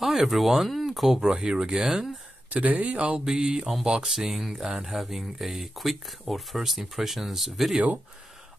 Hi everyone, Cobra here again. Today I'll be unboxing and having a quick or first impressions video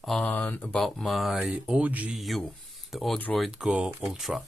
on about my OGU, the Odroid Go Ultra.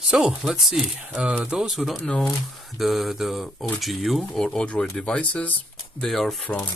So let's see. Uh, those who don't know the the OGU or Odroid devices, they are from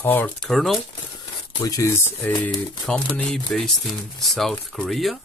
Hardkernel, which is a company based in South Korea,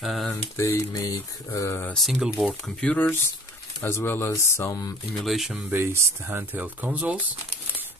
and they make uh, single board computers as well as some emulation based handheld consoles.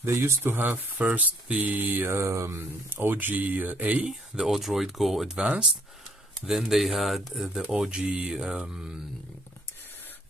They used to have first the um, OG-A, the Odroid Go Advanced, then they had uh, the OG um,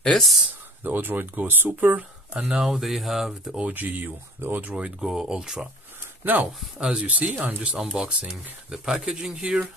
S, the Odroid Go Super, and now they have the OGU, the Odroid Go Ultra. Now, as you see, I'm just unboxing the packaging here.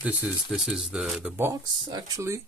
This is this is the the box actually.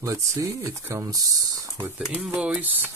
Let's see, it comes with the invoice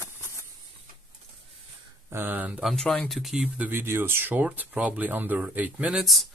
and I'm trying to keep the videos short, probably under 8 minutes.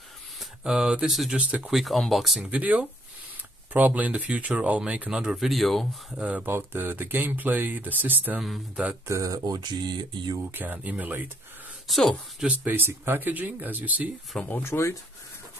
Uh, this is just a quick unboxing video. Probably in the future I'll make another video uh, about the, the gameplay, the system that the OGU can emulate. So, just basic packaging as you see from Odroid,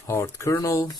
Hardkernel,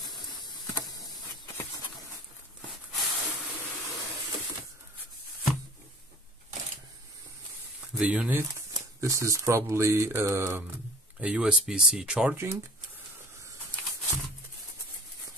the unit this is probably um, a USB-C charging.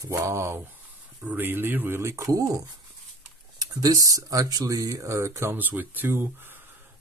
Wow, really, really cool. This actually uh, comes with two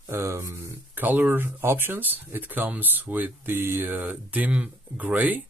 um, color options. It comes with the uh, dim gray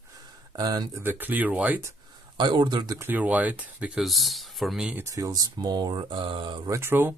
and the clear white. I ordered the clear white because for me it feels more uh, retro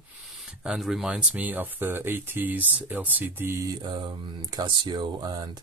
and reminds me of the 80s LCD um, Casio and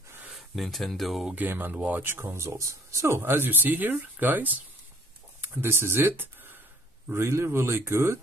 Nintendo Game & Watch consoles. So, as you see here, guys, this is it. Really, really good.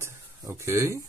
Okay.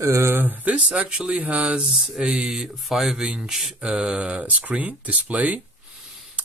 Uh, this actually has a 5-inch uh, screen display.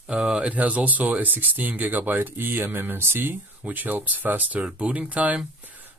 Uh, it has also a 16 gigabyte eMMC, which helps faster booting time.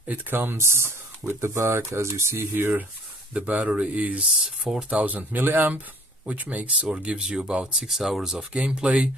It comes with the back as you see here the battery is 4000 milliamp which makes or gives you about six hours of gameplay.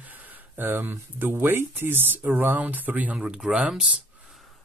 Um, the weight is around 300 grams.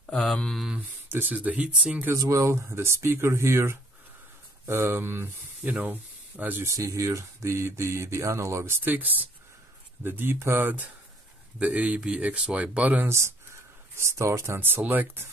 Um, this is the heatsink as well the speaker here. Um, you know as you see here the the the analog sticks the d-pad the A, B, X, Y buttons start and select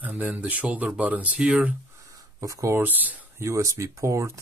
and then the shoulder buttons here of course USB port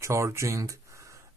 charging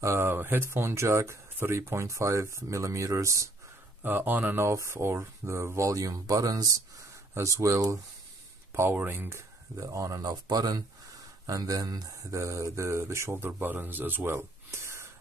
uh, headphone jack 3.5 millimeters uh, on and off or the volume buttons as well powering the on and off button and then the, the, the shoulder buttons as well.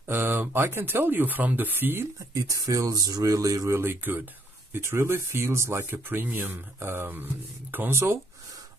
Um, I can tell you from the feel it feels really really good it really feels like a premium um, console.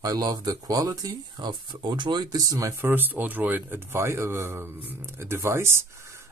I love the quality of Odroid. This is my first Odroid uh, device.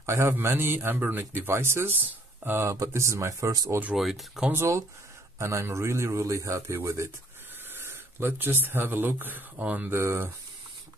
I have many Anbernic devices, uh, but this is my first Odroid console, and I'm really, really happy with it. Let's just have a look on the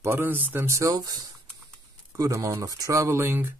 buttons themselves. Good amount of traveling.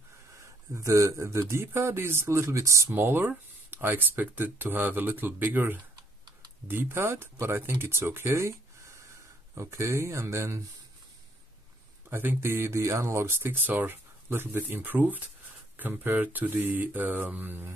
The the D-pad is a little bit smaller I expected to have a little bigger d-pad but I think it's okay. Okay and then I think the the analog sticks are a little bit improved compared to the um,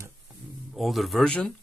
older version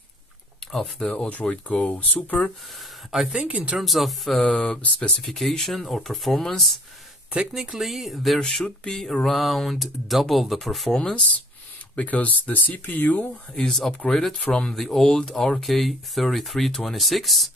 of the Odroid Go Super. I think in terms of uh, specification or performance technically there should be around double the performance because the CPU is upgraded from the old RK3326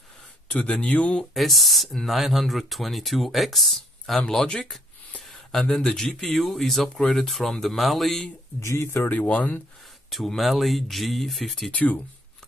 to the new S922X Amlogic. And then the GPU is upgraded from the Mali G31 to Mali G52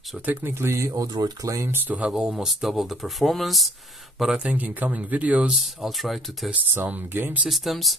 so technically Odroid claims to have almost double the performance but I think in coming videos I'll try to test some game systems.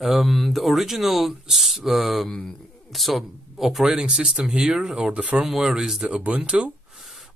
Um, the original um, so operating system here or the firmware is the Ubuntu.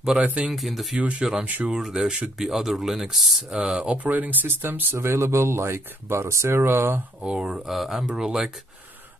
But I think in the future I'm sure there should be other Linux uh, operating systems available like Batocera or uh, AmberELEC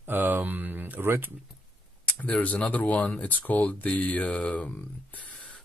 um, Red there's another one. It's called the um,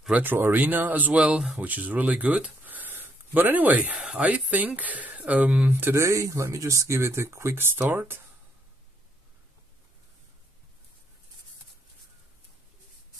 Retro Arena as well which is really good. But anyway I think um, today let me just give it a quick start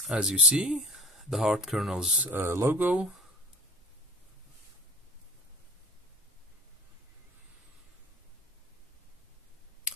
as you see the Hardkernel's uh, logo.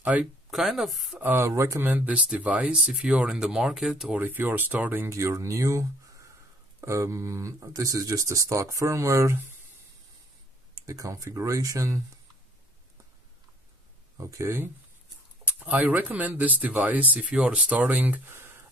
I kind of uh, recommend this device if you are in the market or if you are starting your new um, this is just a stock firmware the configuration. Okay. I recommend this device if you are starting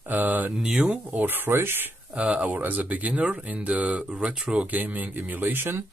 uh, new or fresh uh, or as a beginner in the retro gaming emulation.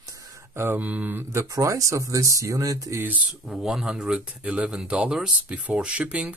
Um, the price of this unit is $111 before shipping.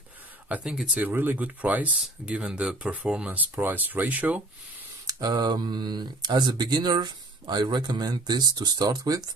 I think it's a really good price given the performance price ratio. Um, as a beginner, I recommend this to start with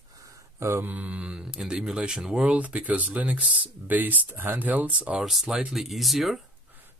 um, in the emulation world because Linux based handhelds are slightly easier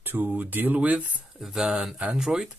to deal with than Android.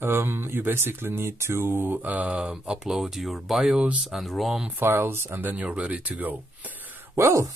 Um, you basically need to uh, upload your BIOS and ROM files and then you're ready to go. Well,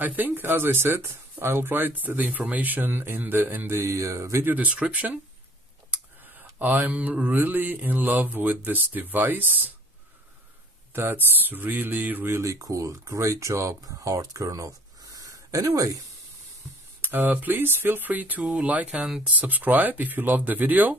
I think, as I said, I'll write the information in the in the uh, video description. I'm really in love with this device. That's really, really cool. Great job, Hardkernel. Anyway, uh, please feel free to like and subscribe if you loved the video.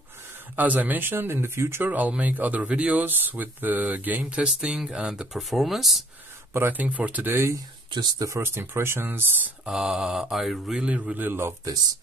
As I mentioned, in the future I'll make other videos with the game testing and the performance. But I think for today, just the first impressions, uh, I really, really love this.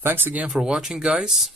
Thanks again for watching, guys.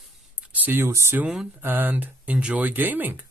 See you soon and enjoy gaming.